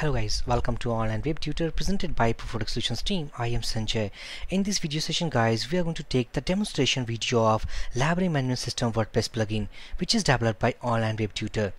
Hello guys, welcome to Online Web Tutor presented by Profotech Solutions team. I am Sanjay. In this video session guys, we are going to take the demonstration video of Library Management System WordPress plugin which is developed by Online Web Tutor.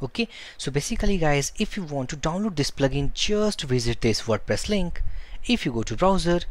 Okay, so basically guys, if you want to download this plugin, just visit this WordPress link. If you go to browser,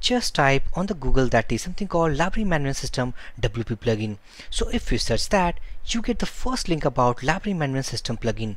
just type on the Google that is something called Library Management System WP plugin. So if you search that, you get the first link about Library Management System plugin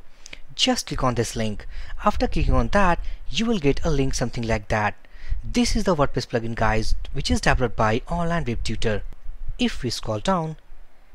just click on this link. After clicking on that you will get a link something like that. This is the WordPress plugin guys which is developed by online web tutor. If we scroll down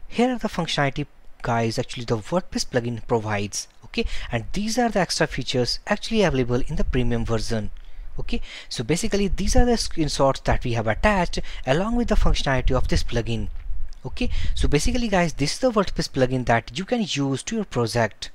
here are the functionality guys actually the WordPress plugin provides okay? And these are the extra features actually available in the premium version okay? So basically these are the screenshots that we have attached along with the functionality of this plugin okay? So basically guys this is the WordPress plugin that you can use to your project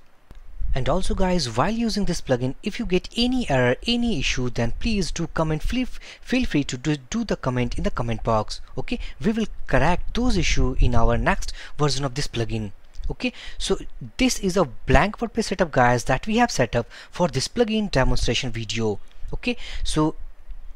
and also guys while using this plugin if you get any error any issue then please do comment. Feel free to do, do the comment in the comment box okay? We will correct those issue in our next version of this plugin okay? So this is a blank WordPress setup guys that we have set up for this plugin demonstration video okay? So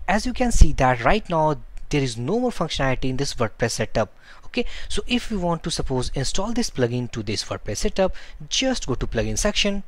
as you can see that right now there is no more functionality in this WordPress setup okay? So if you want to suppose install this plugin to this WordPress setup just go to plugin section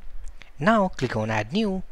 now click on add new.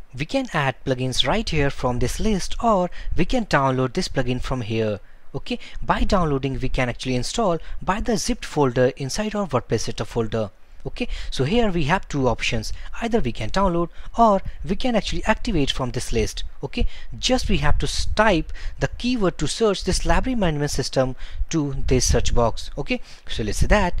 We can add plugins right here from this list or we can download this plugin from here okay? By downloading we can actually install by the zipped folder inside our WordPress setup folder okay? So here we have two options. Either we can download or we can actually activate from this list okay? Just we have to type the keyword to search this library management system to this search box okay? So let's say that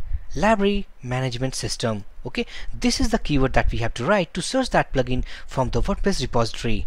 library management system okay? This is the keyword that we have to write to search that plugin from the WordPress repository.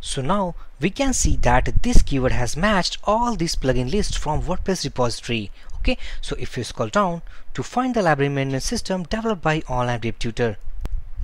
So now we can see that this keyword has matched all these plugin lists from WordPress repository okay? So if you scroll down to find the library management system developed by online web tutor.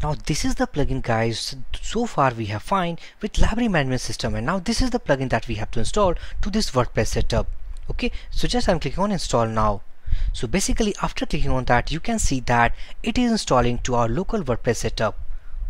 Now this is the plugin guys so far we have find with library management system. And now this is the plugin that we have to install to this WordPress setup okay? So just I'm clicking on install now so basically after clicking on that you can see that it is installing to our local WordPress setup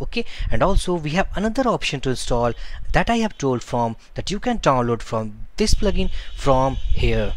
okay and also we have another option to install that I have told from that you can download from this plugin from here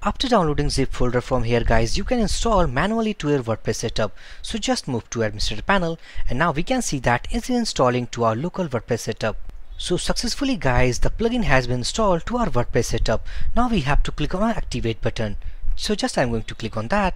after downloading zip folder from here guys, you can install manually to your WordPress setup. So just move to administrator panel and now we can see that it's installing to our local WordPress setup. So successfully guys, the plugin has been installed to our WordPress setup. Now we have to click on activate button. So just I'm going to click on that.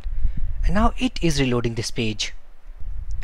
And now it is reloading this page.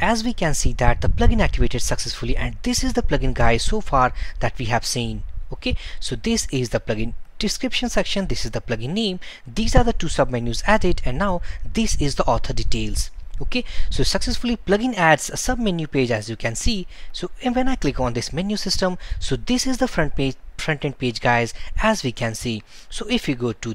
As we can see that the plugin activated successfully and this is the plugin guys so far that we have seen. Okay, so this is the plugin description section. This is the plugin name. These are the two submenus added and now this is the author details. Okay? So successfully plugin adds a submenu page as you can see. So and when I click on this menu system so this is the front page front end page guys as we can see. So if you go to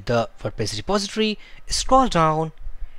the WordPress repository scroll down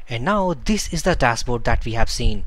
and now this is the dashboard that we have seen.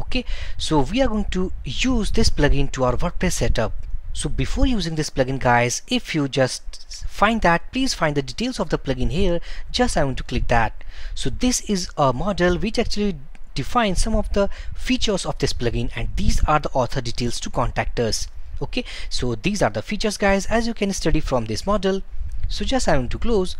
Okay so we are going to use this plugin to our WordPress setup. So before using this plugin guys if you just find that please find the details of the plugin here. Just I want to click that. So this is a model which actually defines some of the features of this plugin and these are the author details to contact us okay so these are the features guys as you can study from this model so just I want to close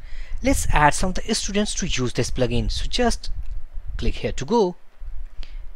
let's add some of the students to use this plugin so just click here to go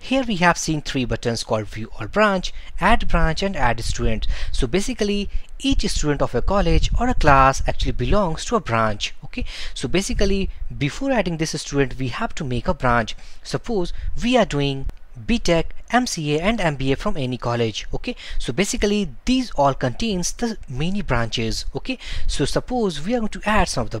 here we have seen three buttons called view all branch, add branch and add student. So basically each student of a college or a class actually belongs to a branch. Okay. So basically before adding this student we have to make a branch. Suppose we are doing BTech, MCA and MBA from any college okay? So basically these all contains the many branches okay? So suppose we are going to add some of the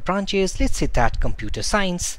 branches. Let's say that computer science.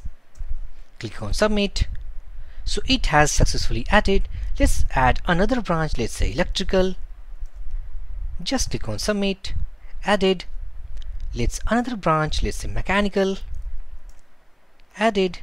Click on submit. So it has successfully added. Let's add another branch. Let's say electrical. Just click on submit. Added. Let's another branch. Let's say mechanical. Added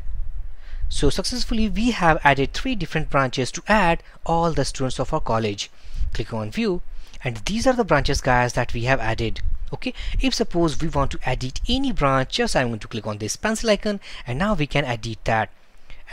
so successfully we have added three different branches to add all the students of our college. Click on view. And these are the branches guys that we have added. Okay? If suppose we want to edit any branch just I'm going to click on this pencil icon. And now we can edit that.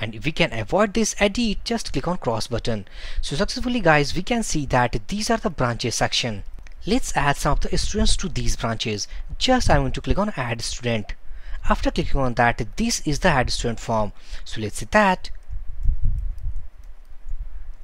And if we can avoid this edit. Just click on cross button. So successfully guys we can see that these are the branches section. Let's add some of the students to these branches. Just i'm going to click on add student after clicking on that this is the add student form. So let's say that.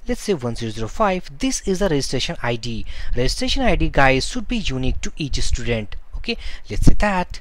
Let's say 1005 this is the registration ID registration ID guys should be unique to each student okay? Let's say that.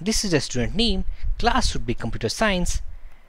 This is the student name. Class should be computer science.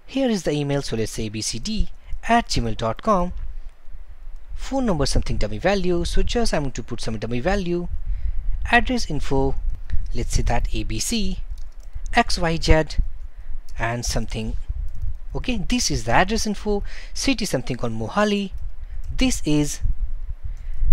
Here is the email so let's say abcd at gmail.com phone number something dummy value. So just I'm going to put some dummy value. Address info. Let's say that abc xyz and something. Okay this is the address info city something called Mohali. This is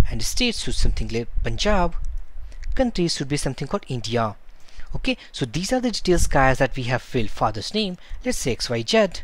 and state should something like Punjab. Country should be something called India. Okay so these are the details guys that we have filled. Father's name let's say xyz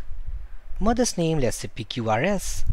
mother's name let's say pqrs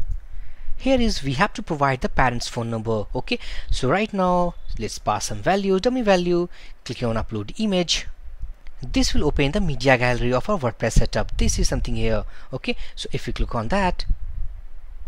here is we have to provide the parents phone number. Okay so right now let's pass some value dummy value. Click on upload image this will open the media gallery of our WordPress setup. This is something here okay? So if we click on that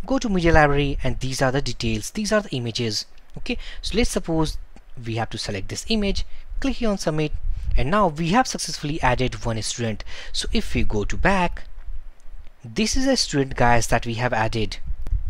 go to media library and these are the details. These are the images okay? So let's suppose we have to select this image click here on submit and now we have successfully added one student. So if we go to back this is a student guys that we have added.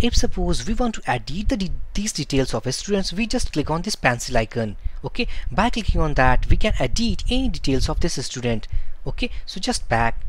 If suppose we want to edit the de these details of a students we just click on this pencil icon okay? By clicking on that we can edit any details of this student. Okay? So just back.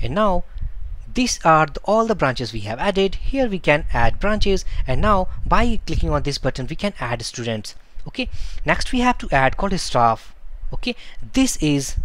And now these are the, all the branches we have added. Here we can add branches. And now by clicking on this button we can add students. Okay? Next we have to add called staff. Okay? This is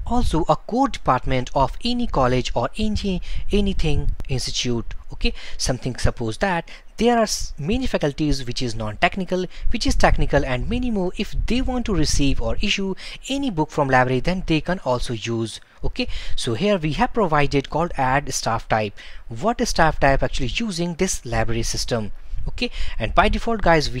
also a core department of any college or any anything institute okay something suppose that there are many faculties which is non-technical which is technical and many more if they want to receive or issue any book from library then they can also use. Okay so here we have provided called add staff type. What is staff type actually using this library system? Okay and by default guys we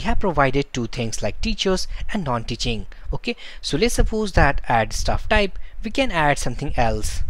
have provided two things like teachers and non-teaching. Okay so let's suppose that add staff type. We can add something else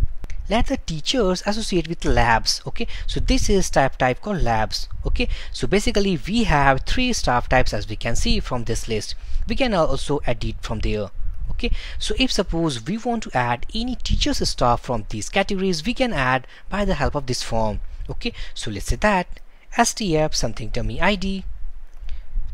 let the teachers associate with labs okay? So this is type type called labs okay? So basically we have three staff types as we can see from this list. We can also edit from there okay? So if suppose we want to add any teachers staff from these categories we can add by the help of this form okay? So let's say that stf something dummy id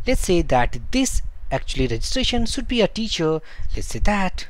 let's say that this actually registration should be a teacher. Let's say that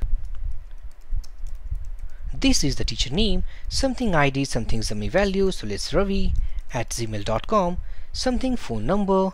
this is the teacher name. Something id something dummy value. So let's ravi at gmail.com something phone number.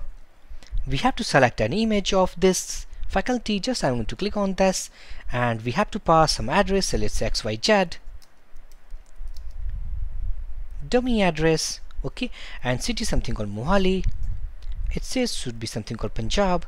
We have to select an image of this faculty. Just I'm going to click on this. And we have to pass some address. So let's xyz dummy address. Okay. And city something called Mohali. It says should be something called Punjab.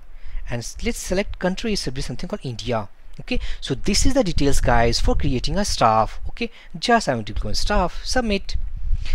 And let's select country. It should be something called India okay? So this is the details guys for creating a staff. Okay? Just I'm going to click on staff submit.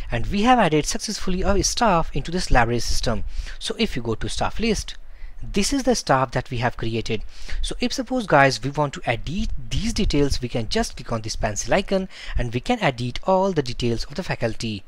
And we have added successfully a staff into this library system. So if you go to staff list this is the staff that we have created. So if suppose guys we want to edit these details we can just click on this pencil icon and we can edit all the details of the faculty.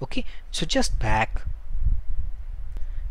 Okay? So just back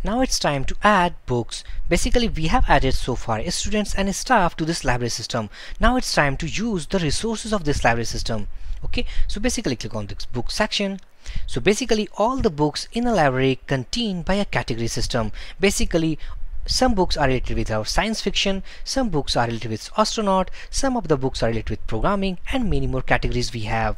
now it's time to add books. Basically we have added so far students and staff to this library system. Now it's time to use the resources of this library system. Okay? So basically click on this book section. So basically all the books in a library contained by a category system. Basically some books are related with our science fiction, some books are related with astronaut, some of the books are related with programming and many more categories we have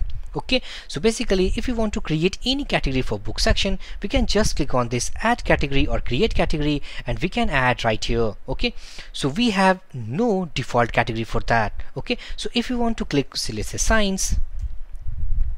okay? So basically if you want to create any category for book section we can just click on this add category or create category and we can add right here. Okay? So we have no default category for that. Okay? So if you want to click say let's say science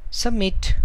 submit.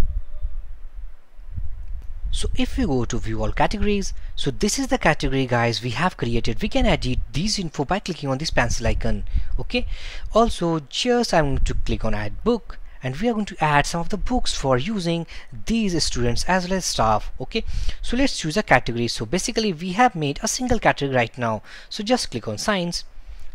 So if we go to view all categories so this is the category guys we have created. We can edit these info by clicking on this pencil icon. Okay? Also just I'm going to click on add book and we are going to add some of the books for using these students as well as staff okay? So let's choose a category. So basically we have made a single category right now. So just click on science.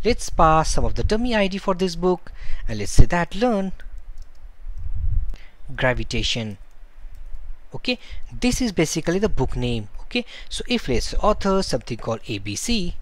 Let's pass some of the dummy id for this book and let's say that learn gravitation okay? This is basically the book name okay? So if let's author something called ABC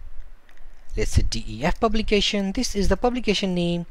let's say DEF publication. This is the publication name.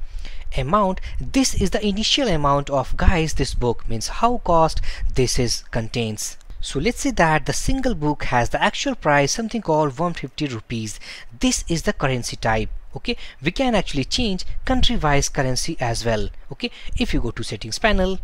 Amount. This is the initial amount of guys this book means how cost this is contains. So let's say that the single book has the actual price something called 150 rupees. This is the currency type okay? We can actually change country wise currency as well okay? If you go to settings panel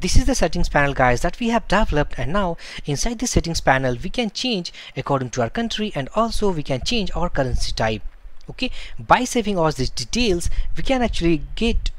this is the settings panel guys that we have developed and now inside the settings panel we can change according to our country and also we can change our currency type okay? By saving all these details we can actually get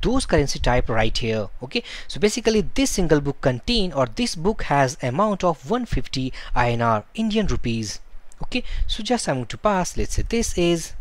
those currency type right here okay? So basically this single book contain or this book has amount of 150 INR Indian rupees okay? So just I'm going to pass let's say this is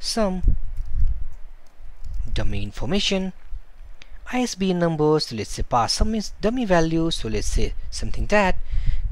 some domain information ISBN number so let's say pass some dummy value so let's say something that.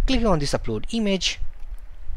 Click on this upload image.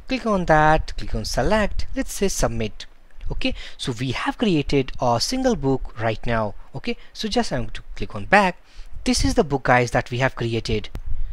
Click on that. Click on select. Let's say submit. Okay? So we have created a single book right now. Okay? So just I'm going to click on back. This is the book guys that we have created.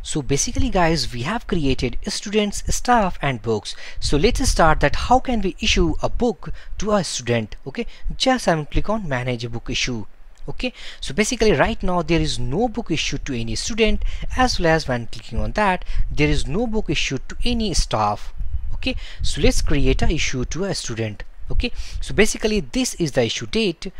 So basically guys we have created students staff and books. So let's start that how can we issue a book to a student? Okay? Just I'm click on manage book issue okay? So basically right now there is no book issued to any student. As well as when clicking on that there is no book issued to any staff. Okay? So let's create a issue to a student. Okay? So basically this is the issue date.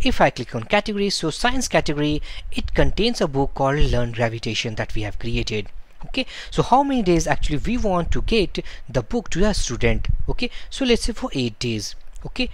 If I click on category so science category it contains a book called learn gravitation that we have created. Okay? So how many days actually we want to get the book to a student? Okay? So let's say for eight days. Okay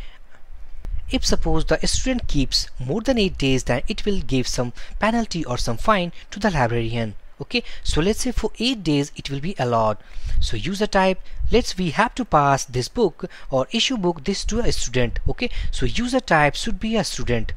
if suppose the student keeps more than 8 days then it will give some penalty or some fine to the librarian. Okay? So let's say for 8 days it will be allowed. So user type let's we have to pass this book or issue book this to a student. Okay? So user type should be a student.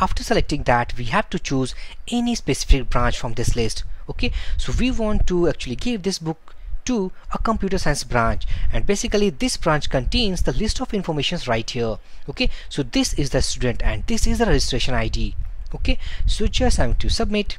After selecting that we have to choose any specific branch from this list. Okay? So we want to actually give this book to a computer science branch. And basically this branch contains the list of informations right here. Okay? So this is the student and this is the registration ID okay? So just I'm to submit.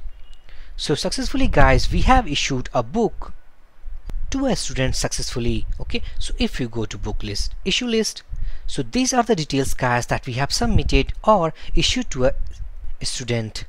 So successfully guys we have issued a book to a student successfully. Okay? So if you go to book list issue list. So these are the details guys that we have submitted or issued to a student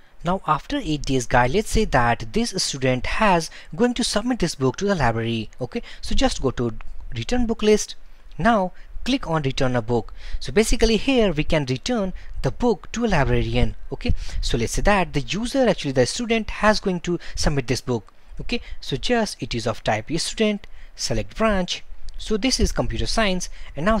now after 8 days guys let's say that this student has going to submit this book to the library okay? So just go to return book list. Now click on return a book. So basically here we can return the book to a librarian okay? So let's say that the user actually the student has going to submit this book okay? So just it is of type student select branch. So this is computer science and now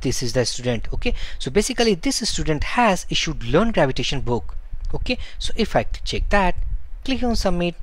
this is the student okay? So basically this student has issued learn gravitation book okay so if I check that click on submit.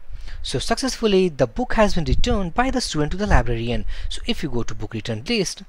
So successfully the book has been returned by the student to the librarian. So if you go to book return list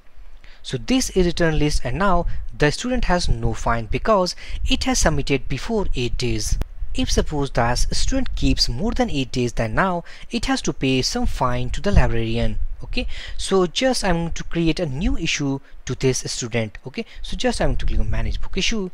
so this is return list and now the student has no fine because it has submitted before 8 days. If suppose that student keeps more than 8 days then now it has to pay some fine to the librarian. Okay so just I'm going to create a new issue to this student. Okay so just I'm going to click on manage book issue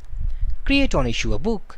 create on issue a book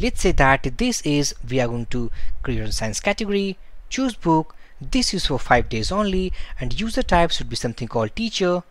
let's say that this is we are going to create a science category choose book this is for five days only and user type should be something called teacher.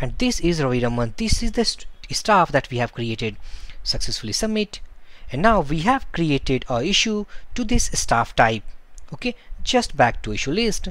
And this is Ravi Raman. This is the st staff that we have created successfully submit. And now we have created a issue to this staff type. Okay just back to issue list.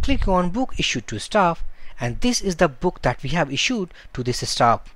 Click on book issued to staff and this is the book that we have issued to this staff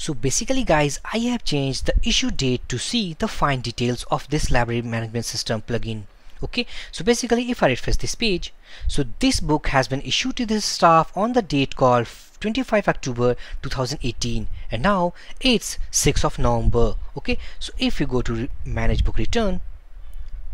so basically guys, I have changed the issue date to see the fine details of this library management system plugin. Okay, so basically if I refresh this page, so this book has been issued to this staff on the date called 25 October 2018 and now it's 6th of November. Okay, so if you go to manage book return,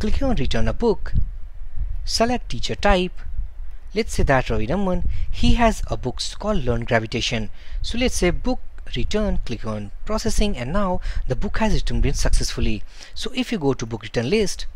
click on return a book, select teacher type, let's say that Ravi Raman, he has a book called Learn Gravitation. So let's say book return click on processing and now the book has returned successfully. So if you go to book return list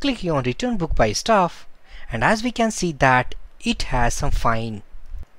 click on return book by staff and as we can see that it has some fine.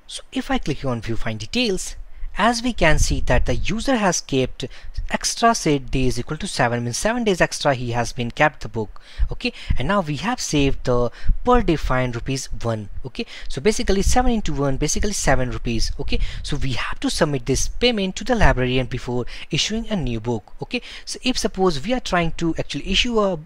So if I click on view fine details as we can see that the user has kept extra set days equal to 7 means 7 days extra he has been kept the book okay? And now we have saved the per day fine rupees 1 okay? So basically 7 into 1 basically 7 rupees okay? So we have to submit this payment to the librarian before issuing a new book okay? So if suppose we are trying to actually issue a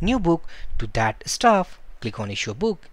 new book to that staff click on issue book.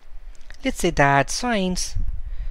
Let's say that science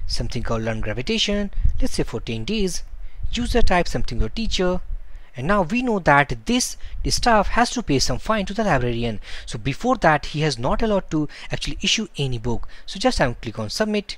something called learn gravitation. Let's say 14 days user type something your teacher. And now we know that this staff has to pay some fine to the librarian. So before that he has not allowed to actually issue any book. So just I'm click on submit.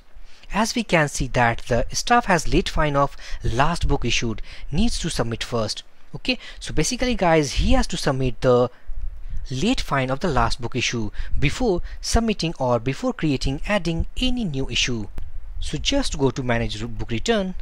As we can see that the staff has late fine of last book issued needs to submit first. Okay? So basically guys he has to submit the late fine of the last book issue before submitting or before creating adding any new issue so just go to manage book return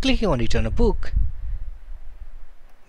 clicking on return a book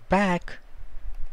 back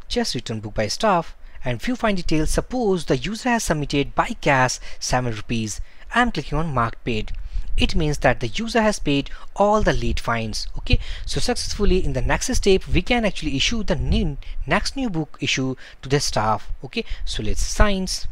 just return book by staff and view fine details suppose the user has submitted by cash 7 rupees I'm clicking on mark paid. It means that the user has paid all the late fines okay? So successfully in the next step we can actually issue the new next new book issue to the staff okay? So let's science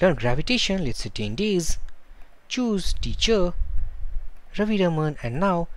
learn gravitation let's say 10 days choose teacher Ravi Raman and now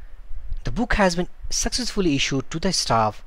the book has been successfully issued to the staff.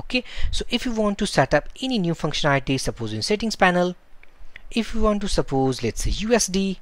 Okay? So if you want to set up any new functionality suppose in settings panel if you want to suppose let's say USD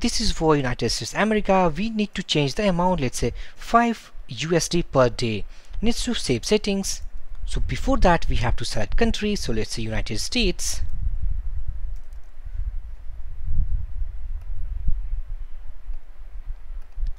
this is for United States America we need to change the amount let's say 5 USD per day. Needs to save settings so before that we have to select country. So let's say United States.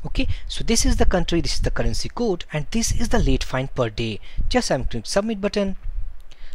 Okay. So this is the country this is the currency code and this is the late fine per day. Just I'm clicking submit button.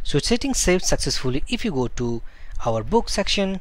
So setting saved successfully. If you go to our book section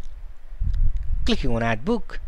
clicking on add book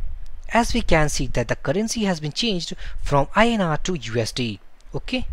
as we can see that the currency has been changed from INR to USD okay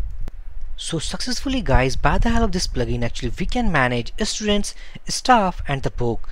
so successfully guys by the help of this plugin actually we can manage students staff and the book.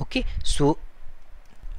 Okay so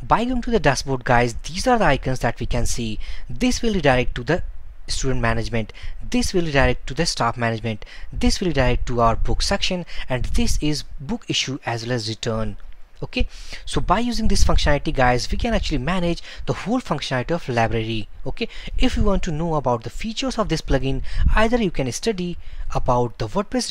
by going to the dashboard guys these are the icons that we can see. This will redirect to the student management. This will redirect to the staff management. This will redirect to our book section. And this is book issue as well as return okay? So by using this functionality guys we can actually manage the whole functionality of library. Okay? If you want to know about the features of this plugin either you can study about the WordPress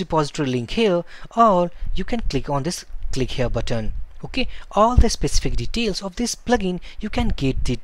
repository link here or you can click on this click here button. Okay? All the specific details of this plugin you can get it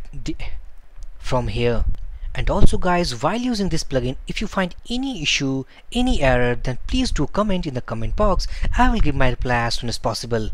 from here. And also guys while using this plugin if you find any issue any error then please do comment in the comment box. I will give my reply as soon as possible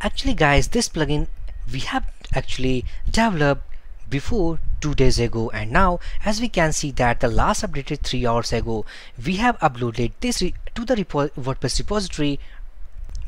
actually guys this plugin we have actually developed before two days ago. And now as we can see that the last updated three hours ago we have uploaded this to the repo WordPress repository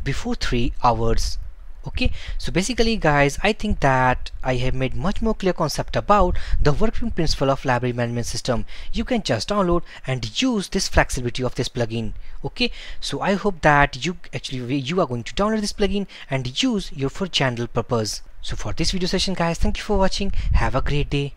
before three hours okay? So basically guys i think that i have made much more clear concept about the working principle of library management system. You can just download and use this flexibility of this plugin. Okay? So i hope that you actually you are going to download this plugin and use your for general purpose. So for this video session guys thank you for watching. Have a great day